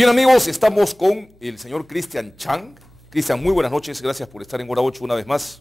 Bien amigos, estamos con el señor Cristian Chang. Cristian, muy buenas noches, gracias por estar en Hora 8 una vez más.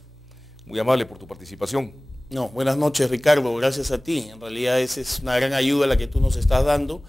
Muy amable por tu participación. No, buenas noches Ricardo, gracias a ti. En realidad esa es una gran ayuda la que tú nos estás dando.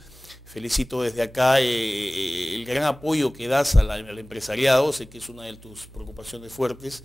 Felicito desde acá eh, eh, el gran apoyo que das al empresariado, sé que es una de tus preocupaciones fuertes.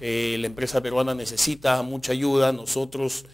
Eh, la empresa peruana necesita mucha ayuda, nosotros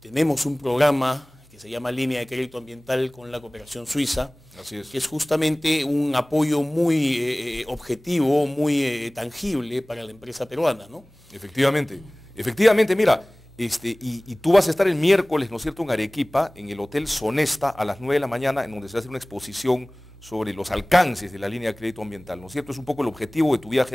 tenemos un programa que se llama Línea de Crédito Ambiental con la cooperación suiza, que es justamente un apoyo muy eh, eh, objetivo, muy eh, tangible para la empresa peruana, ¿no? Efectivamente, efectivamente, mira, este, y, tú vas a estar el miércoles, ¿no es cierto?, en Arequipa, en el Hotel Sonesta, a las 9 de la mañana, en donde se va a hacer una exposición sobre los alcances de la línea de crédito ambiental, ¿no es cierto? Es un poco el objetivo de tu viaje a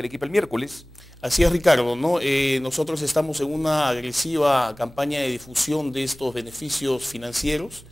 Arequipa el miércoles. Así es, Ricardo, ¿no? nosotros estamos en una agresiva campaña de difusión de estos beneficios financieros,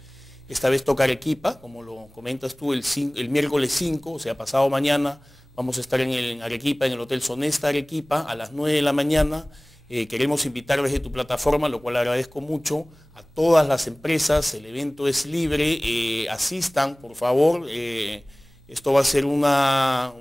esta vez toca Arequipa, como lo comentas tú, el, miércoles 5, o sea, pasado mañana, vamos a estar en, Arequipa, en el Hotel Sonesta Arequipa, a las 9 de la mañana. Eh, queremos invitar desde tu plataforma, lo cual agradezco mucho, a todas las empresas, el evento es libre, eh, asistan, por favor. Eh, esto va a ser una,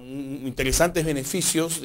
interesantes beneficios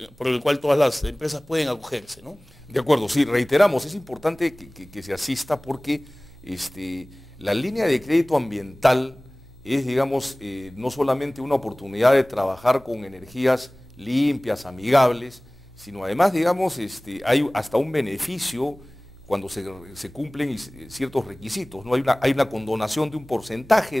por el cual todas las empresas pueden acogerse. ¿no? De acuerdo, sí, reiteramos, es importante que se asista porque este, la línea de crédito ambiental es, digamos, eh, no solamente una oportunidad de trabajar con energías limpias, amigables, sino además, digamos, este, hay hasta un beneficio cuando se, cumplen ciertos requisitos, ¿no? Hay una, hay una condonación de un porcentaje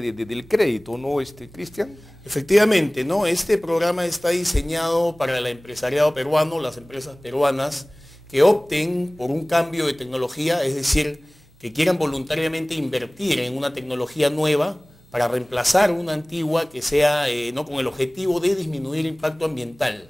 del crédito, ¿no, este, Cristian? Efectivamente, ¿no? Este programa está diseñado para el empresariado peruano, las empresas peruanas, que opten por un cambio de tecnología, es decir, que quieran voluntariamente invertir en una tecnología nueva para reemplazar una antigua que sea eh, ¿no? con el objetivo de disminuir el impacto ambiental.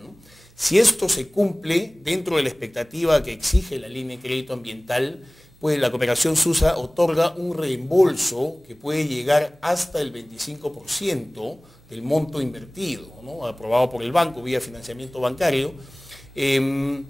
Si esto se cumple dentro de la expectativa que exige la línea de crédito ambiental, pues la cooperación SUSA otorga un reembolso que puede llegar hasta el 25% del monto invertido, aprobado por el banco vía financiamiento bancario. Em,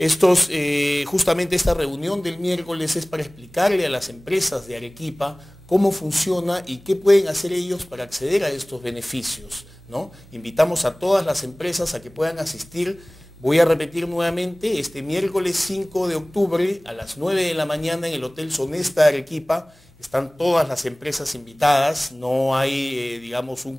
estos, eh, justamente esta reunión del miércoles es para explicarle a las empresas de Arequipa cómo funciona y qué pueden hacer ellos para acceder a estos beneficios. ¿no? Invitamos a todas las empresas a que puedan asistir. Voy a repetir nuevamente, este miércoles 5 de octubre a las 9 de la mañana en el Hotel Sonesta de Arequipa. Están todas las empresas invitadas, no hay, eh, digamos, un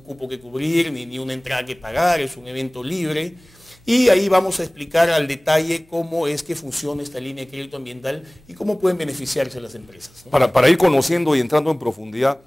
cupo que cubrir ni, ni una entrada que pagar, es un evento libre. Y ahí vamos a explicar al detalle cómo es que funciona esta línea de crédito ambiental y cómo pueden beneficiarse las empresas. Para, ir conociendo y entrando en profundidad,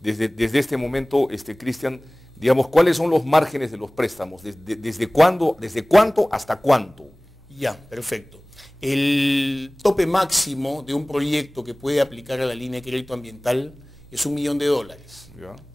desde, desde este momento, este, Cristian, digamos, ¿cuáles son los márgenes de los préstamos? ¿Desde, desde, cuándo, ¿Desde cuánto hasta cuánto? Ya, perfecto. El tope máximo de un proyecto que puede aplicar a la línea de crédito ambiental es un millón de dólares.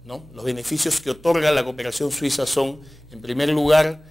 ¿no? Los beneficios que otorga la cooperación suiza son, en primer lugar,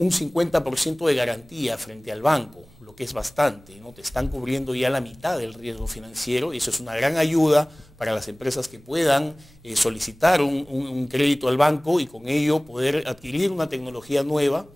un 50% de garantía frente al banco, lo que es bastante, ¿no? Te están cubriendo ya la mitad del riesgo financiero y eso es una gran ayuda para las empresas que puedan eh, solicitar un, crédito al banco y con ello poder adquirir una tecnología nueva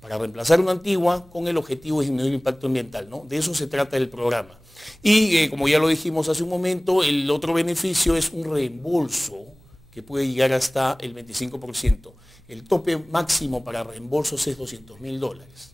para reemplazar una antigua con el objetivo de disminuir el impacto ambiental, ¿no? De eso se trata el programa. Y eh, como ya lo dijimos hace un momento, el otro beneficio es un reembolso que puede llegar hasta el 25%. El tope máximo para reembolsos es 200 mil dólares.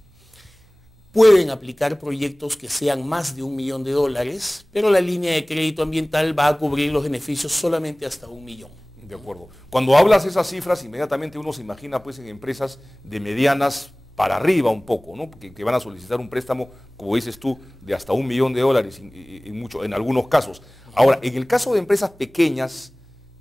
Pueden aplicar proyectos que sean más de un millón de dólares, pero la línea de crédito ambiental va a cubrir los beneficios solamente hasta un millón. De acuerdo. Cuando hablas esas cifras, inmediatamente uno se imagina pues en empresas de medianas para arriba un poco, ¿no? Que, van a solicitar un préstamo, como dices tú, de hasta un millón de dólares en, mucho, en algunos casos. Ahora, en el caso de empresas pequeñas,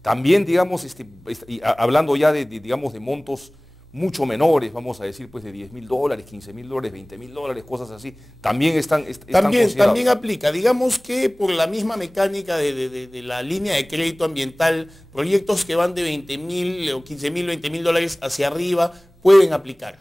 también, digamos, este, este hablando ya de, digamos, de montos mucho menores, vamos a decir, pues de 10 mil dólares, 15 mil dólares, 20 mil dólares, cosas así, también están, también, también aplica. Digamos que por la misma mecánica de, la línea de crédito ambiental, proyectos que van de 20 mil o 15 mil, 20 mil dólares hacia arriba pueden aplicar.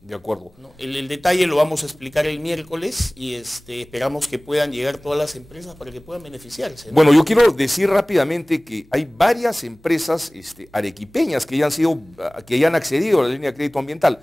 De acuerdo. El, detalle lo vamos a explicar el miércoles y este, esperamos que puedan llegar todas las empresas para que puedan beneficiarse. Bueno, yo quiero decir rápidamente que hay varias empresas este, arequipeñas que ya han sido, que ya han accedido a la línea de crédito ambiental.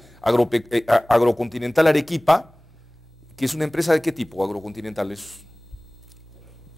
Eh, Agrocontinental Arequipa, que es una empresa de qué tipo, Agrocontinental?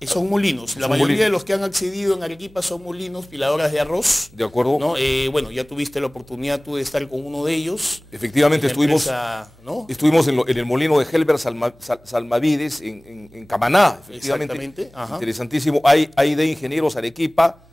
Son molinos. La Son mayoría molinos. de los que han accedido en Arequipa son molinos, piladoras de arroz. ¿De acuerdo? ¿no? Eh, bueno, ya tuviste la oportunidad tú de estar con uno de ellos. Efectivamente, estuvimos, empresa, ¿no? estuvimos en, lo- en el molino de Helber Salma- Sal- Salmavides en, en- en Camaná, efectivamente. Exactamente, ajá. Interesantísimo. Hay, hay de Ingenieros Arequipa,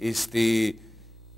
este, eh,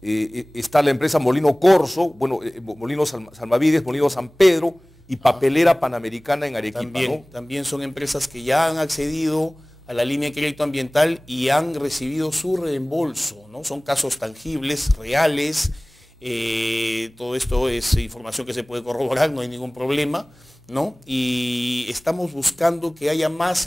eh, está la empresa Molino Corso, bueno, eh, Molino Salma- Salmavides, Molino San Pedro y Papelera Panamericana en Arequipa. También, ¿no? también son empresas que ya han accedido a la línea de crédito ambiental y han recibido su reembolso, ¿no? Son casos tangibles, reales. eh, todo esto es información que se puede corroborar, no hay ningún problema, ¿no? Y estamos buscando que haya más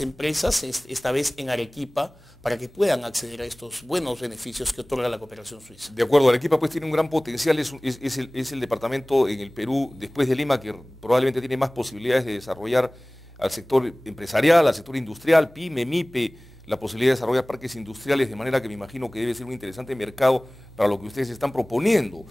empresas, es- esta vez en Arequipa, para que puedan acceder a estos buenos beneficios que otorga la cooperación suiza. De acuerdo, Arequipa pues tiene un gran potencial, es- es el, es el departamento en el Perú, después de Lima, que probablemente tiene más posibilidades de desarrollar al sector empresarial, al sector industrial, PYME, MIPE, la posibilidad de desarrollar parques industriales, de manera que me imagino que debe ser un interesante mercado para lo que ustedes están proponiendo.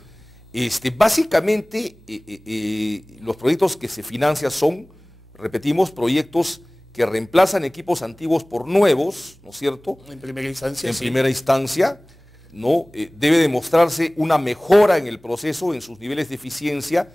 Este, básicamente, eh, eh, eh, los proyectos que se financian son, repetimos, proyectos que reemplazan equipos antiguos por nuevos, ¿no es cierto? En primera instancia, en sí. primera instancia, ¿no? Eh, debe demostrarse una mejora en el proceso, en sus niveles de eficiencia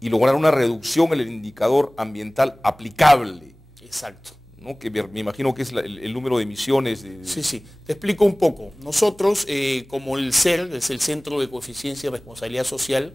y lograr una reducción en el indicador ambiental aplicable, Exacto. ¿no? que me, imagino que es la- el, el número de emisiones. de- Sí, sí. Te explico un poco. Nosotros, eh, como el CER, es el Centro de Coeficiencia y Responsabilidad Social,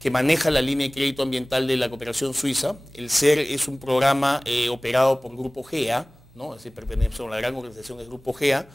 que maneja la línea de crédito ambiental de la cooperación suiza, el CER es un programa eh, operado por Grupo GEA, ¿no? es decir, pertenece a la gran organización del Grupo GEA.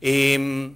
Eh,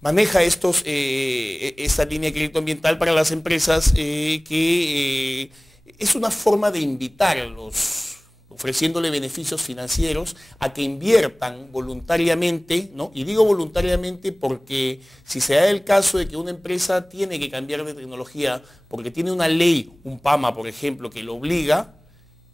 maneja estos, eh, esta línea de crédito ambiental para las empresas eh, que eh, es una forma de invitarlos ofreciéndole beneficios financieros a que inviertan voluntariamente, ¿no? Y digo voluntariamente porque si se da el caso de que una empresa tiene que cambiar de tecnología porque tiene una ley, un PAMA, por ejemplo, que lo obliga,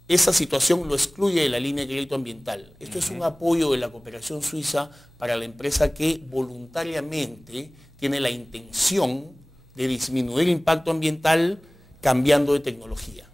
esa situación lo excluye de la línea de crédito ambiental. Esto es un apoyo de la cooperación suiza para la empresa que voluntariamente tiene la intención de disminuir el impacto ambiental cambiando de tecnología.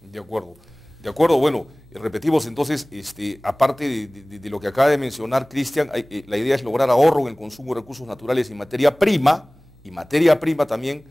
De acuerdo. De acuerdo, bueno, eh, repetimos entonces, este, aparte de, de- de lo que acaba de mencionar Cristian, eh, la idea es lograr ahorro en el consumo de recursos naturales y materia prima, y materia prima también,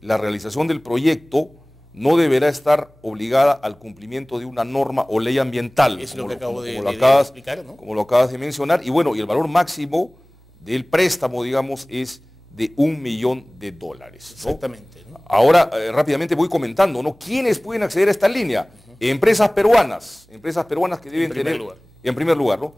la realización del proyecto no deberá estar obligada al cumplimiento de una norma o ley ambiental. Es lo que acabo de- lo de- de acabas, explicar, ¿no? como lo acabas de mencionar, y bueno, y el valor máximo del préstamo, digamos, es de un millón de dólares. ¿no? Exactamente. ¿no? Ahora, eh, rápidamente voy comentando, ¿no? ¿Quiénes pueden acceder a esta línea? Empresas peruanas, empresas peruanas que deben tener, lugar. en primer lugar, ¿no?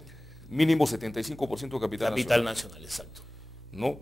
Mínimo 75% de capital, Capital nacional, nacional, exacto. ¿no?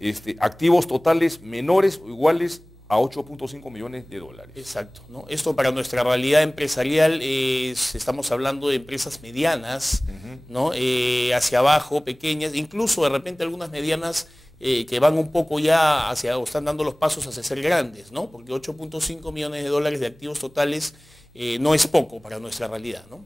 Este, activos totales menores o iguales a 8.5 millones de dólares. Exacto. ¿no? Esto para nuestra realidad empresarial es, estamos hablando de empresas medianas, ¿no? Eh, hacia abajo, pequeñas, incluso de repente algunas medianas eh, que van un poco ya hacia, o están dando los pasos hacia ser grandes, ¿no? Porque 8.5 millones de dólares de activos totales eh, no es poco para nuestra realidad, ¿no?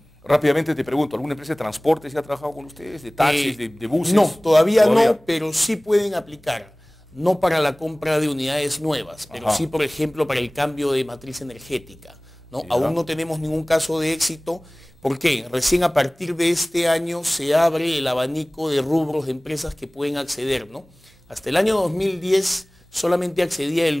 Rápidamente te pregunto, ¿alguna empresa de transporte se ha trabajado con ustedes? ¿De taxis, Eh, de, de buses? No, todavía, no, pero sí pueden aplicar. No para la compra de unidades nuevas, pero Ajá. sí, por ejemplo, para el cambio de matriz energética. ¿no? Aún no tenemos ningún caso de éxito. ¿Por qué? Recién a partir de este año se abre el abanico de rubros de empresas que pueden acceder. ¿no? Hasta el año 2010 solamente accedía el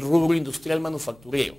rubro industrial manufacturero.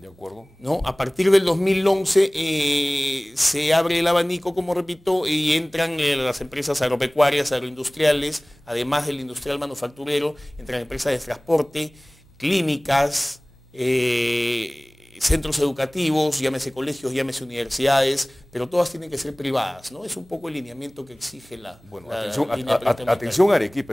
De acuerdo. ¿no? A partir del 2011 eh, se abre el abanico, como repito, y entran eh, las empresas agropecuarias, agroindustriales, además del industrial manufacturero, entran empresas de transporte, clínicas, eh, centros educativos, llámese colegios, llámese universidades, pero todas tienen que ser privadas, ¿no? Es un poco el lineamiento que exige la, Bueno, la atención, a- a- atención Arequipa,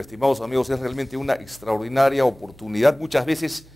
estimados amigos, es realmente una extraordinaria oportunidad. Muchas veces,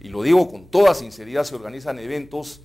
y lo digo con toda sinceridad, se organizan eventos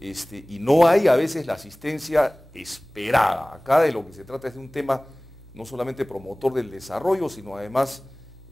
este, y no hay a veces la asistencia esperada. Acá de lo que se trata es de un tema no solamente promotor del desarrollo, sino además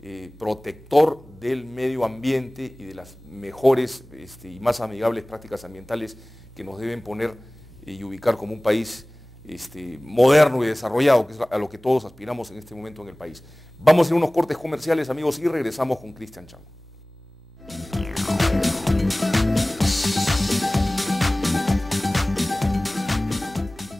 eh, protector del medio ambiente y de las mejores este, y más amigables prácticas ambientales que nos deben poner y ubicar como un país este, moderno y desarrollado, que es a lo que todos aspiramos en este momento en el país. Vamos a unos cortes comerciales, amigos, y regresamos con Cristian Chango.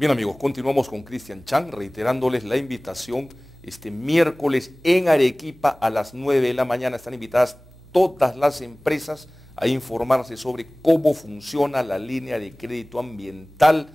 Bien amigos, continuamos con Cristian Chang, reiterándoles la invitación este miércoles en Arequipa a las 9 de la mañana. Están invitadas todas las empresas a informarse sobre cómo funciona la línea de crédito ambiental,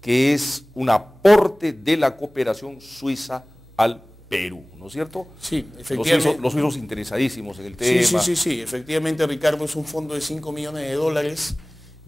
que es un aporte de la cooperación suiza al Perú, ¿no es cierto? Sí, efectivamente. Los suizos, interesadísimos en el tema. Sí, sí, sí, sí, efectivamente Ricardo es un fondo de 5 millones de dólares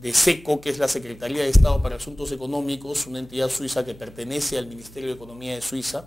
de SECO, que es la Secretaría de Estado para Asuntos Económicos, una entidad suiza que pertenece al Ministerio de Economía de Suiza,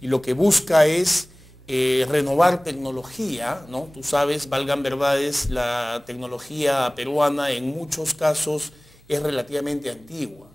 y lo que busca es eh, renovar tecnología, ¿no? Tú sabes, valgan verdades, la tecnología peruana en muchos casos es relativamente antigua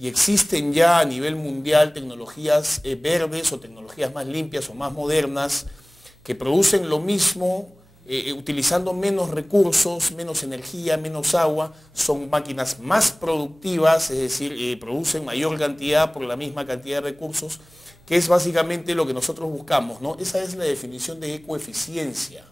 y existen ya a nivel mundial tecnologías eh, verdes o tecnologías más limpias o más modernas que producen lo mismo eh, eh, utilizando menos recursos, menos energía, menos agua, son máquinas más productivas, es decir, producen mayor cantidad por la misma cantidad de recursos, que es básicamente lo que nosotros buscamos, ¿no? Esa es la definición de ecoeficiencia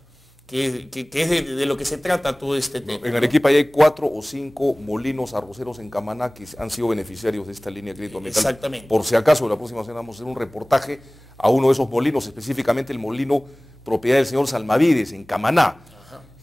que, es de, lo que se trata todo este tema. En Arequipa ya hay cuatro o cinco molinos arroceros en Camaná que han sido beneficiarios de esta línea de crédito ambiental. Exactamente. Por si acaso, la próxima semana vamos a hacer un reportaje a uno de esos molinos, específicamente el molino propiedad del señor Salmavides en Camaná,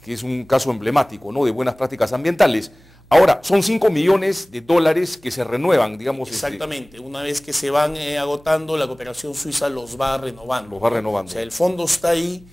que es un caso emblemático ¿no? de buenas prácticas ambientales. Ahora, son 5 millones de dólares que se renuevan, digamos. Este, Exactamente, una vez que se van eh, agotando, la cooperación suiza los va renovando. Los va renovando. O sea, el fondo está ahí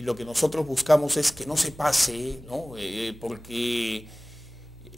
y lo que nosotros buscamos es que no se pase, ¿no? Eh, porque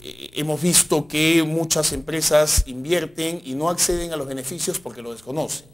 eh, hemos visto que muchas empresas invierten y no acceden a los beneficios porque lo desconocen.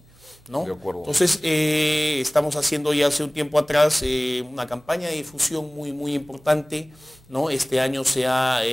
¿no? Entonces, eh, estamos haciendo ya hace un tiempo atrás una campaña de difusión muy, muy importante. ¿no? Este año se ha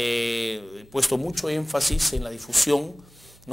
puesto mucho énfasis en la difusión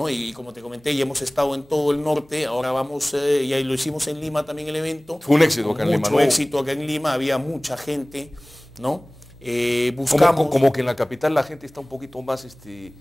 y como te comenté, ya hemos estado en todo el norte, ahora vamos, eh, ya lo hicimos en Lima también el evento. Fue un éxito acá en Lima. Mucho éxito acá en Lima, había mucha gente, ¿no? Eh, buscamos... Como, que en la capital la gente está un poquito más, este,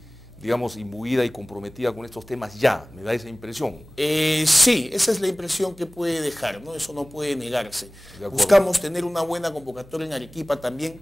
digamos, imbuida y comprometida con estos temas ya, me da esa impresión. Eh, sí, esa es la impresión que puede dejar, ¿no? Eso no puede negarse. Buscamos tener una buena convocatoria en Arequipa también.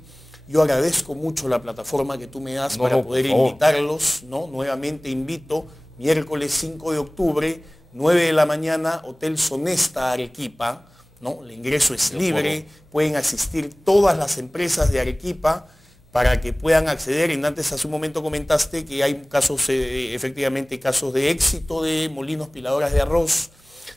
Yo agradezco mucho la plataforma que tú me das para poder invitarlos, ¿no? Nuevamente invito miércoles 5 de octubre, 9 de la mañana, Hotel Sonesta Arequipa, ¿no? El ingreso es libre, pueden asistir todas las empresas de Arequipa para que puedan acceder. En antes hace un momento comentaste que hay casos, eh, efectivamente, casos de éxito de molinos piladoras de arroz.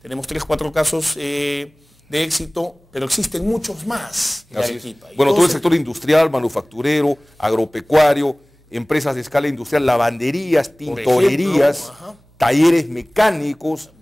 Tenemos tres, cuatro casos eh, de éxito, pero existen muchos más de Arequipa. Bueno, todo el sector industrial, manufacturero, agropecuario, empresas de escala industrial, lavanderías, tintorerías, talleres mecánicos,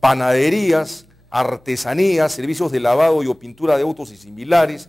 panaderías, artesanías, servicios de lavado y o pintura de autos y similares,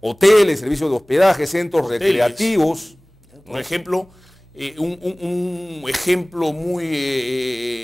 hoteles, servicios de hospedaje, centros recreativos. Por ejemplo, eh, un, ejemplo muy, eh,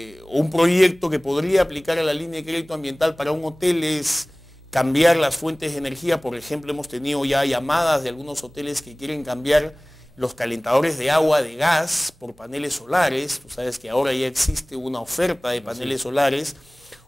un proyecto que podría aplicar a la línea de crédito ambiental para un hotel es cambiar las fuentes de energía. Por ejemplo, hemos tenido ya llamadas de algunos hoteles que quieren cambiar los calentadores de agua, de gas, por paneles solares. Tú sabes que ahora ya existe una oferta de paneles solares.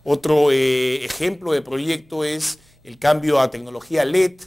Otro eh, ejemplo de proyecto es el cambio a tecnología LED.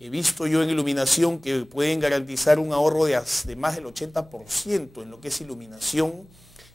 He visto yo en iluminación que pueden garantizar un ahorro de, de más del 80% en lo que es iluminación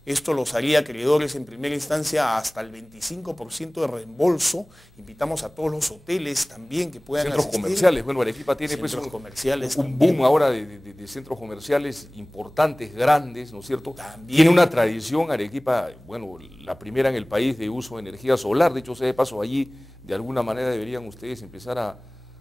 esto los haría acreedores en primera instancia hasta el 25% de reembolso. Invitamos a todos los hoteles también que puedan Centros comerciales. Bueno, Arequipa tiene pues un, comerciales un boom ahora de, centros comerciales importantes, grandes, ¿no es cierto? Tiene una tradición Arequipa, bueno, la primera en el país de uso de energía solar. De hecho, sea de paso, allí de alguna manera deberían ustedes empezar a,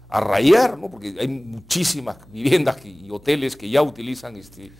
rayar, ¿no? Porque hay muchísimas viviendas y hoteles que ya utilizan este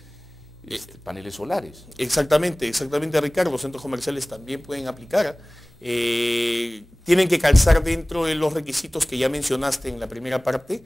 este, paneles solares. Exactamente, exactamente Ricardo, los centros comerciales también pueden aplicar. Eh, tienen que calzar dentro de los requisitos que ya mencionaste en la primera parte,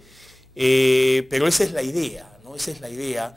eh, pero esa es la idea, ¿no? Esa es la idea.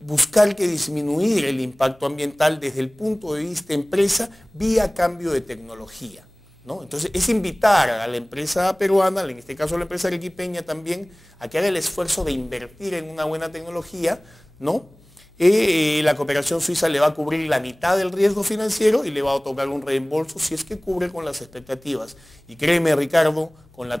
Buscar que disminuir el impacto ambiental desde el punto de vista empresa vía cambio de tecnología. ¿no? Entonces es invitar a la empresa peruana, en este caso la empresa arequipeña también, a que haga el esfuerzo de invertir en una buena tecnología ¿no? eh, la cooperación suiza le va a cubrir la mitad del riesgo financiero y le va a otorgar un reembolso si es que cubre con las expectativas. Y créeme, Ricardo, con la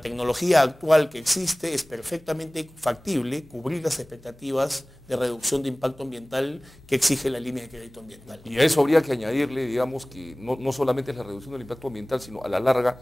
tecnología actual que existe es perfectamente factible cubrir las expectativas de reducción de impacto ambiental que exige la línea de crédito ambiental. Y a eso habría que añadirle, digamos, que no, no solamente es la reducción del impacto ambiental, sino a la larga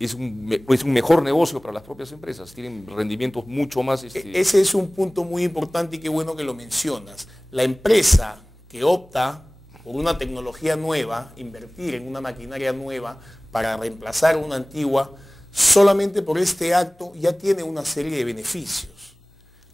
es un, es un mejor negocio para las propias empresas, tienen rendimientos mucho más... Este... E-, ese es un punto muy importante y qué bueno que lo mencionas. La empresa que opta por una tecnología nueva, invertir en una maquinaria nueva para reemplazar una antigua, solamente por este acto ya tiene una serie de beneficios.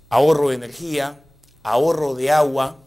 Ahorro de energía, ahorro de agua,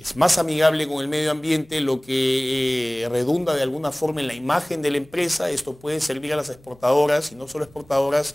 es más amigable con el medio ambiente, lo que eh, redunda de alguna forma en la imagen de la empresa. Esto puede servir a las exportadoras y no solo exportadoras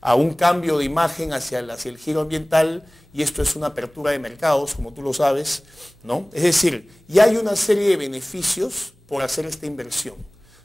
a un cambio de imagen hacia el, hacia el giro ambiental y esto es una apertura de mercados, como tú lo sabes, ¿no? Es decir, ya hay una serie de beneficios por hacer esta inversión.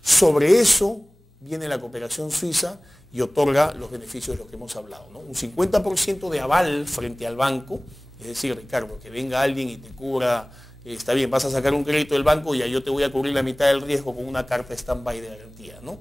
Sobre eso viene la cooperación suiza y otorga los beneficios de los que hemos hablado, ¿no? Un 50% de aval frente al banco, es decir, Ricardo, que venga alguien y te cubra, eh, está bien, vas a sacar un crédito del banco y ya yo te voy a cubrir la mitad del riesgo con una carta stand-by de garantía. ¿no?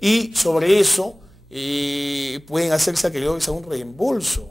Y sobre eso eh, pueden hacerse acreedores a un reembolso.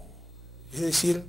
Es decir,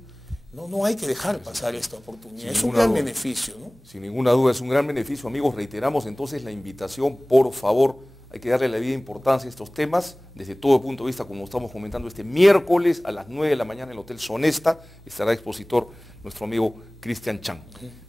no, no hay que dejar pasar esta oportunidad. es un gran beneficio. ¿no? Sin ninguna duda, es un gran beneficio. Amigos, reiteramos entonces la invitación, por favor, hay que darle la vida importancia a estos temas desde todo punto de vista, como estamos comentando este miércoles a las 9 de la mañana en el Hotel Sonesta, estará expositor nuestro amigo Cristian Chan.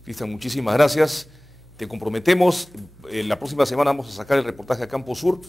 Cristian, muchísimas gracias. Te comprometemos, eh, la próxima semana vamos a sacar el reportaje a Campo Sur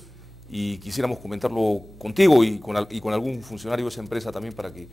y quisiéramos comentarlo contigo y con, y con algún funcionario de esa empresa también para que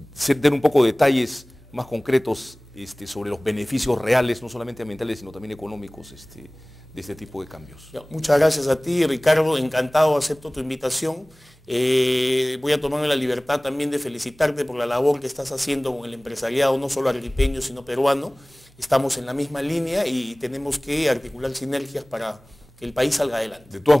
se den un poco de detalles más concretos este, sobre los beneficios reales, no solamente ambientales, sino también económicos este, de este tipo de cambios. muchas gracias a ti, Ricardo. Encantado, acepto tu invitación. Eh, voy a tomarme la libertad también de felicitarte por la labor que estás haciendo con el empresariado, no solo agripeño, sino peruano. Estamos en la misma línea y tenemos que articular sinergias para que el país salga adelante. De todas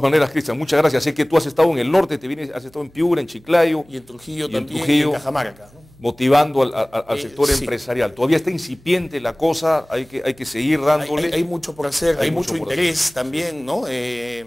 maneras, Cristian, muchas gracias. Sé que tú has estado en el norte, te vienes, has estado en Piura, en Chiclayo. Y en Trujillo también, en, Cajamarca. Motivando al, eh, sector empresarial. Todavía está incipiente la cosa, hay que, hay que seguir dándole. Hay, mucho por hacer, hay, mucho, interés también, ¿no? Eh,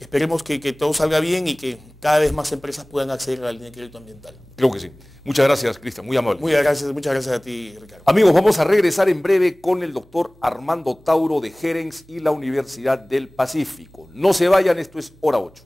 esperemos que, todo salga bien y que cada vez más empresas puedan acceder a la línea de crédito ambiental. Creo que sí. Muchas gracias, Cristian, muy amable. Muchas gracias, muchas gracias a ti, Ricardo. Amigos, vamos a regresar en breve con el doctor Armando Tauro de Gerens y la Universidad del Pacífico. No se vayan, esto es Hora 8.